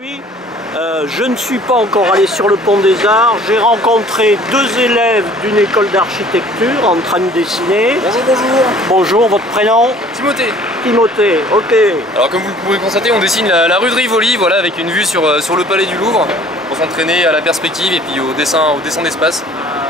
Euh, je ne suis pas encore allé sur le pont des Arts. J'ai rencontré deux élèves d'une école d'architecture en train de dessiner. Bonjour, bonjour. Bonjour, votre prénom Timothée. Timothée, ok. Alors comme vous pouvez constater, on dessine la, la rue de Rivoli, voilà, avec une vue sur, euh, sur le palais du Louvre, pour s'entraîner à la perspective et puis au dessin, au dessin d'espace.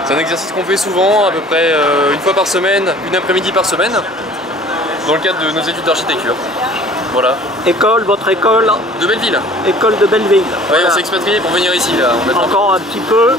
C'est un exercice qu'on fait souvent, à peu près euh, une fois par semaine, une après-midi par semaine, dans le cadre de nos études d'architecture. Voilà. École, votre école De Belleville. École de Belleville. Oui, Voilà. on s'est expatrié pour venir ici, là. On. Encore un petit peu,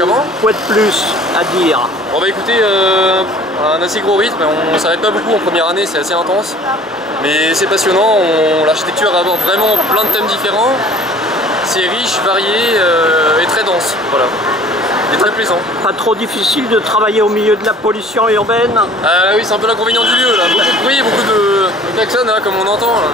Comment quoi de plus à dire On va écouter euh, un assez gros rythme, on, on s'arrête pas beaucoup en première année, c'est assez intense. Mais c'est passionnant, on- l'architecture aborde vraiment plein de thèmes différents. C'est riche, varié euh, et très dense, voilà. Et très plaisant. Pas trop difficile de travailler au milieu de la pollution urbaine Ah oui, c'est un peu l'inconvénient du lieu là, beaucoup de bruit, là, comme on entend. là.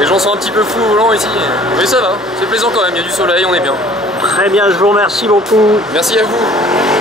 Les gens sont un petit peu fous au volant ici, mais ça va, c'est plaisant quand même, il y a du soleil, on est bien. Très bien, je vous remercie beaucoup. Merci à vous.